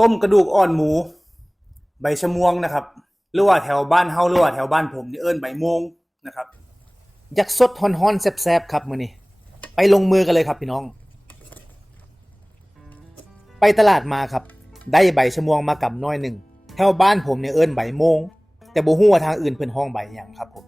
ต้มกระดูกอ่อนหมู ใบชะมวงนะครับ หรือว่าแถวบ้านเฮาหรือว่าแถวบ้านผมนี่เอิ้นใบมงนะครับยากสดฮ้อนๆแซ่บๆครับมื้อนี้ไปลงมือกันเลยครับพี่น้อง ไปตลาดมาครับ ได้ใบชะมวงมากำน้อยหนึ่งแถวบ้านผมเนี่ยเอิ้นใบโมง แต่บ่ฮู้ว่าทางอื่นเพิ่นห้องใบหยังครับผม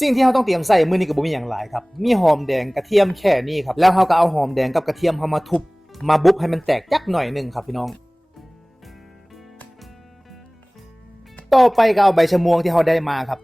สิ่งที่เราต้องเตรียมใส่มื้อนี้ก็บ่มีหยังหลายครับ มีหอมแดงกระเทียมแค่นี้ครับ แล้วเราก็เอาหอมแดงกับกระเทียมเฮามาทุบ มาบุบให้มันแตกจักหน่อยหนึ่งครับพี่น้อง ต่อไปก็เอาใบชะมวงที่เราได้มาครับ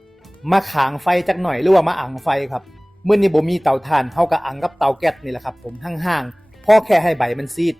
มาขางไฟจักหน่อยหรือว่ามาอังไฟครับเมื้อนี้บ่มีเตาถ่านเฮาก็อังกับเตาแก๊สนี่แหละครับผมห่างๆพ่อแค่ให้ใบมันซีด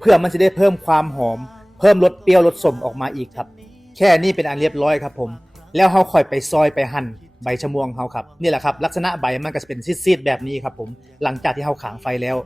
เพื่อมันจะได้เพิ่มความหอม เพิ่มรสเปรี้ยวรสสมออกมาอีกครับ แค่นี้เป็นอันเรียบร้อยครับผม แล้วเฮาค่อยไปซอยไปหั่นใบชะมวงเฮาครับนี่แหละครับลักษณะใบมันก็จะเป็นซีดๆแบบนี้ครับผมหลังจากที่เฮาขางไฟแล้ว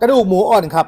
กระดูกหมูอ่อนครับ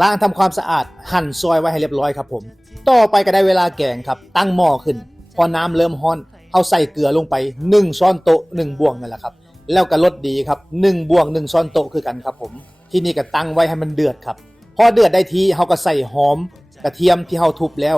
ล้างทำความสะอาดหั่นซอยไว้ให้เรียบร้อยครับผม ต่อไปก็ได้เวลาแกงครับ ตั้งหม้อขึ้น พอน้ำเริ่มร้อนเอาใส่เกลือลงไป1ช้อนโต๊ะ1บวงนั่นแหละครับ แล้วก็รสดีครับ1บวง1ช้อนโต๊ะคือกันครับผม ที่นี่ก็ตั้งไว้ให้มันเดือดครับ พอเดือดได้ทีเขาก็ใส่หอม กระเทียมที่เขาทุบแล้ว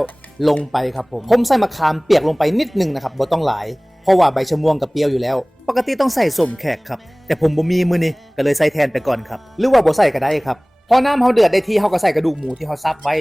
ลงไปครับผมผมใส่มะขามเปียกลงไปนิดนึงนะครับบ่ต้องหลายเพราะว่าใบชะม่วงกับเปรี้ยวอยู่แล้ว ปกติต้องใส่สมแขกครับ แต่ผมบ่มีมือนี้ก็เลยใส่แทนไปก่อนครับ หรือว่าบ่ใส่ก็ได้ครับ พอน้ำเขาเดือดได้ที่เขาก็ใส่กระดูกหมูที่เขาซับไว้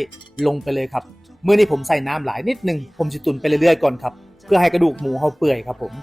ลงไปเลยครับเมื้อนี้ผมใส่น้ำหลายนิดนึงผมจะตุนไปเรื่อยๆก่อนครับเพื่อให้กระดูกหมูเขาเปื่อยครับผม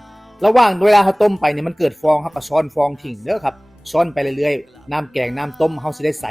ระหว่างเวลาเขาต้มไปเนี่ยมันเกิดฟองครับก็ช้อนฟองทิ้งเด้อครับช้อนไปเรื่อยๆ น้ำแกงน้ำต้มเขาจะได้ใส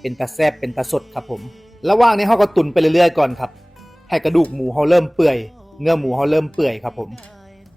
เป็นตาแซบเป็นตาสดครับผมระหว่างนี้เขาก็ตุนไปเรื่อยๆก่อนครับให้กระดูกหมูเขาเริ่มเปื่อย เนื้อหมูเขาเริ่มเปื่อยครับผม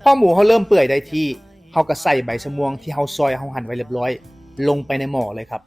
พอหมูเขาเริ่มเปื่อยได้ที่เขาก็ใส่ใบชะมวงที่เขาซอยเขาหั่นไว้เรียบร้อย ลงไปในหม้อเลยครับ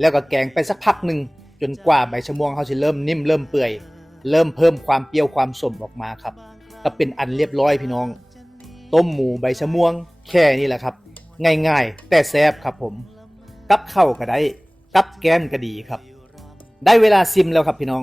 แล้วก็แกงไปสักพักหนึ่งจนกว่าใบชะมวงเขาจะเริ่มนิ่มเริ่มเปื่อย เริ่มเพิ่มความเปรี้ยวความสมออกมาครับก็เป็นอันเรียบร้อยพี่น้อง ต้มหมูใบชะม่วง แค่นี้แหละครับ ง่ายๆ แต่แซ่บครับผม กับข้าวก็ได้ กับแก้มก็ดีครับ ได้เวลาซิมแล้วครับพี่น้อง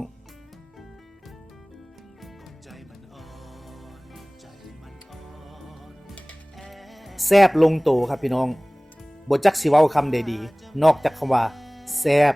แซบลงโตครับพี่น้องบทจักสิว้าคำใดดี นอกจากคำว่า แซบ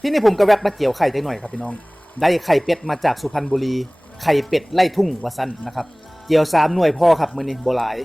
ที่นี่ผมก็แวะมาเจียวไข่จังหน่อยครับพี่น้อง ได้ไข่เป็ดมาจากสุพรรณบุรี ไข่เป็ดไล่ทุ่งวาสันนะครับ เจียวสามหน่วยพ่อครับมือนี้โบหลาย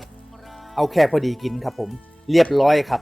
เอาแค่พอดีกินครับผม เรียบร้อยครับ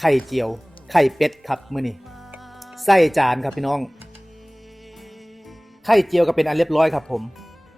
ไข่เจียว ไข่เป็ดครับมือนี้ไส้จานครับพี่น้อง ไข่เจียวก็เป็นอันเรียบร้อยครับผม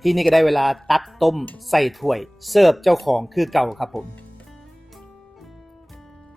ที่นี่ก็ได้เวลาตักต้มใส่ถ้วย เสิร์ฟเจ้าของคือเก่าครับผม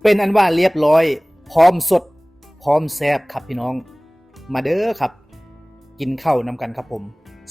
เป็นอันว่าเรียบร้อย พร้อมสด พร้อมแซบครับพี่น้อง มาเด้อครับ กินข้าวนำกันครับผม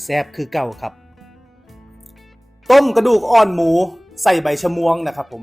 แซบคือเก่าครับ ต้มกระดูกอ่อนหมูใส่ใบชะมวงนะครับ ผม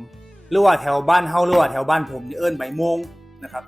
หรือว่าแถวบ้านเฮาหรือว่าแถวบ้านผมนี่เอิ้นใบมงนะครับ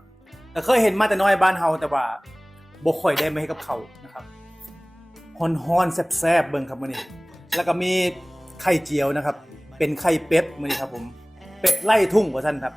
แต่เคยเห็นมาแต่น้อยบ้านเฮาแต่ว่าบ่ค่อยได้มาให้กับเขานะครับฮอนๆแซบๆเบิ่งครับมื้อนี้ แล้วก็มีไข่เจียวนะครับ เป็นไข่เป็ดมื้อนี้ครับผม เป็ดไล่ทุ่งว่าซั่นครับ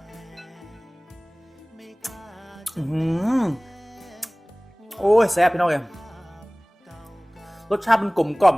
โอ้ยแซ่บพี่น้องเอ้ยรสชาติมันกลมกล่อม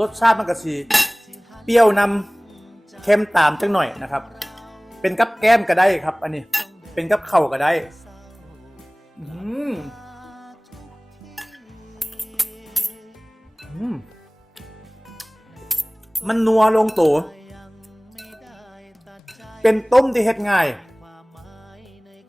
รสชาติมันก็สีเปรี้ยวนำเค็มตามจังหน่อยนะครับ เป็นกับแก้มก็ได้ครับ อันนี้ เป็นกับเข่าก็ได้อืมอืมมันนัวลงตัว เป็นต้มที่เฮ็ดง่าย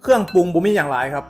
เครื่องปรุงบุมีอย่างไรครับ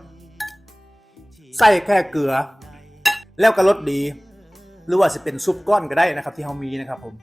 ใส่แค่เกลือ แล้วก็รสดี หรือว่าจะเป็นซุปก้อนก็ได้นะครับ ที่เรามีนะครับผม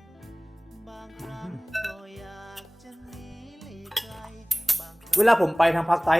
เวลาผมไปทางภาคใต้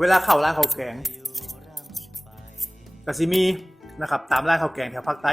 เวลาเข้าร้านข้าวแกงกสิมีนะครับ ตามร้านข้าวแกงแถวภาคใต้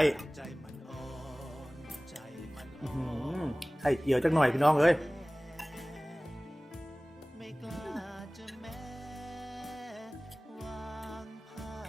อื้อหือไข่เกี่ยวจักหน่อยพี่น้องเอ้ย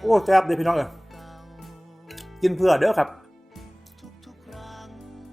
อ้แซ่บเลยพี่น้องเอ้ยกินเพื่อเด้อครับ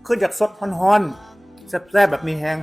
ขึ้นจากสดฮ้อนๆแซ่บๆแบบมีแฮง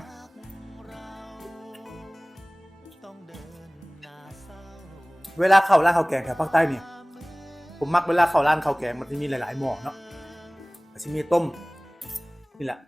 เวลาเข้าร้านข้าวแกงแถวภาคใต้เนี่ย ผมมักเวลาเข้าร้านข้าวแกงมันจะมีหลาย ๆ หม้อเนาะมันจะมีต้มนี่แหละ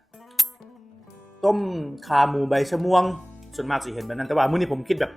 ต้มขาหมูใบชะม่วง ส่วนมากสิเห็นแบบนั้นแต่ว่ามื้อนี้ผมคิดแบบ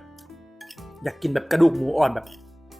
อยากกินแบบกระดูกหมูอ่อนแบบ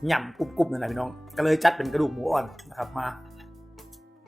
หย่ำกรุบๆนั่นแหละพี่น้อง ก็เลยจัดเป็นกระดูกหมูอ่อนนะครับมา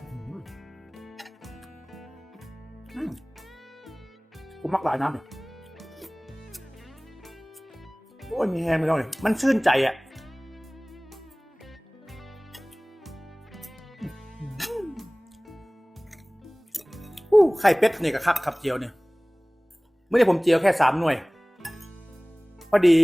อืมมักหลายน้ำเนี่ยโอ้ยมีแฮมไม่ต้องเลยมันชื่นใจอะอู้ไข่เป็ดเนี่ก็คักครับเจียวเนี่ย เมื่อนี้ผมเจียวแค่สามหน่วย พอดี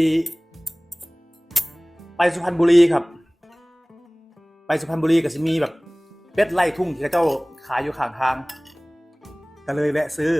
สุพรรณบุรีครับ ไปสุพรรณบุรีก็จะมีแบบเป็ดไล่ทุ่งที่เจ้าขายอยู่ข้างทาง ก็เลยแวะซื้อ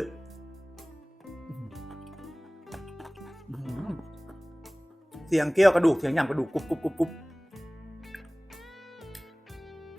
เสียงเกี้ยวกระดูกเสียงหย่ำกระดูกกรุบกรุบกรุบกรุบ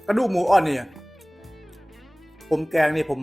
กระดูกหมูอ่อนเนี่ยผมแกงนี่ผม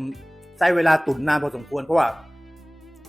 ใช้เวลาตุ๋นนานพอสมควรเพราะว่า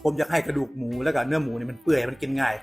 ผมอยากให้กระดูกหมูแล้วก็เนื้อหมูเนี่ยมันเปื่อยมันกินง่าย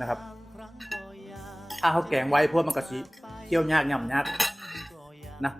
นะครับ ถ้าเขาแกงไว้พวกมันก็สีเคี่ยวยากย่ำยากนะ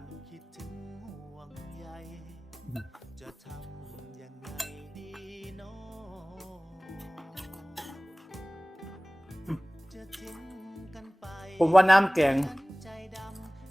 ผมว่าน้ำแกง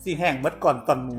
สีแห้งเมดก่อนตอนหมู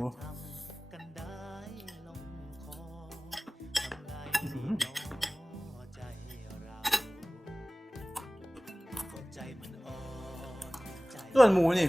ส่วนหมูนี่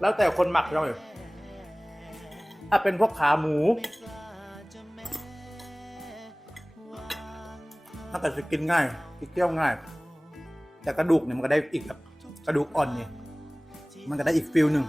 แล้วแต่คนหมักเราเลยถ้าเป็นพวกขาหมูถ้าเกิดจะกินง่ายกินเคี่ยวง่าย แต่กระดูกเนี่ยมันก็ได้อีกแบบกระดูกอ่อนเนี่ยมันก็ได้อีกฟิลหนึ่ง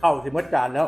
เข้าสิมดจานแล้ว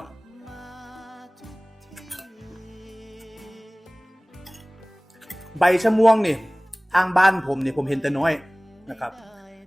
ใบชะม่วงนี่ ทางบ้านผมเนี่ยผมเห็นแต่น้อยนะครับ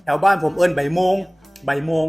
แถวบ้านผมเอิ้นใบโมงใบโมง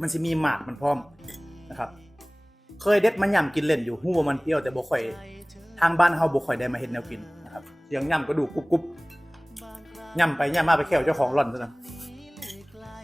มันจะมีหมากมันพร้อมนะครับ เคยเด็ดมันย่ำกินเล่นอยู่หู้ว่ามันเปรี้ยวแต่บ่ค่อยทางบ้านเฮาบ่ค่อยได้มาเห็นแนวกินนะครับเสียงย่ำกระดูกกรุบกรุบย่ำไปย่ำมาไปแขวเจ้าของหล่อนซะนะ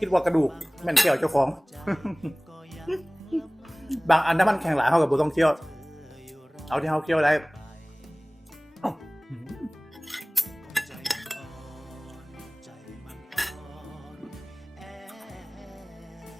คิดว่ากระดูกแม่นแขวเจ้าของ บางอันถ้ามันแข็งหลายเฮากับบ่ต้องเคี่ยวเอาที่เฮาเคี่ยวได้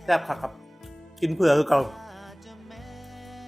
ซ่บคักครับ กินเผื่อคือเก่า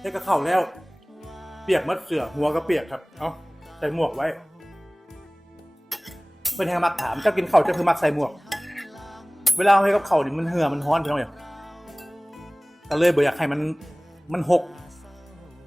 ให้กระเข้าแล้ว เปียกมัดเสือหัวก็เปียกครับ เอาใส่หมวกไว้ เป็นแหงมักถามเจ้ากินเข้าเจ้าคือมักใส่หมวก เวลาให้กับเข่าวนี่มันเหือมันฮ้อนพี่น้องเนี่ยก็เลยบ่อยากให้มันมันหก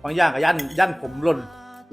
บางอย่างกับยันยันผมหล่น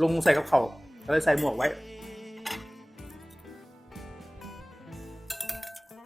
ลงใส่กับเข่าก็เลยใส่หมวกไว้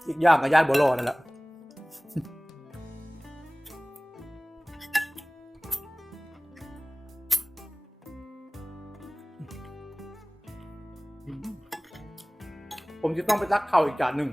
อีกอย่างกับย่านบัวรอนั่นแหละ ผมจะต้องไปตักเข้าอีกจานหนึ่ง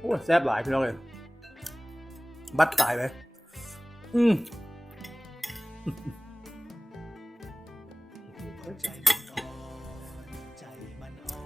โอ้แซ่บหลายพี่น้องเลยบัดตายเลยอืม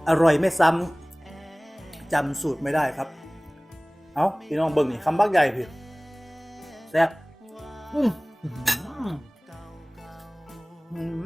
อร่อยไม่ซ้ำจำสูตรไม่ได้ครับ เอาพี่น้องเบิ่งนี่คำบักใหญ่พี่แซ่บอืม อืม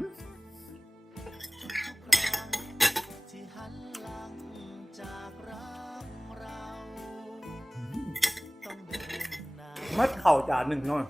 มัดเข่าจานหนึ่งหน่อย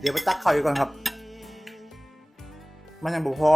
เดี๋ยวไปตักเข่าอีกก่อนครับ มันยังบุพอ